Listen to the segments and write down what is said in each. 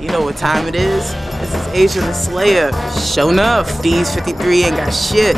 You know what time it is? This is Aja the Slayer. Show enough. Deez 53 ain't got shit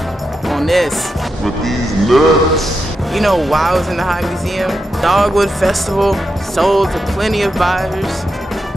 on this. With these nuts. You know why I was in the High Museum? Dogwood Festival sold to plenty of buyers.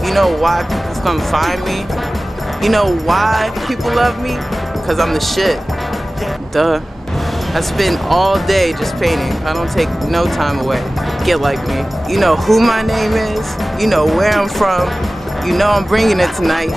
You know why people come find me? You know why people love me? Because I'm the shit. Duh. I spend all day just painting. I don't take no time away. Get like me. You know who my name is. You know where I'm from. You know I'm bringing it tonight.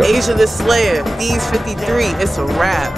Aja the Slayer, Deez 53. It's a wrap.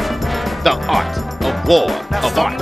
The Art of War of Art.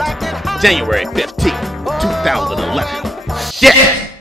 January 15th, 2011. Shit!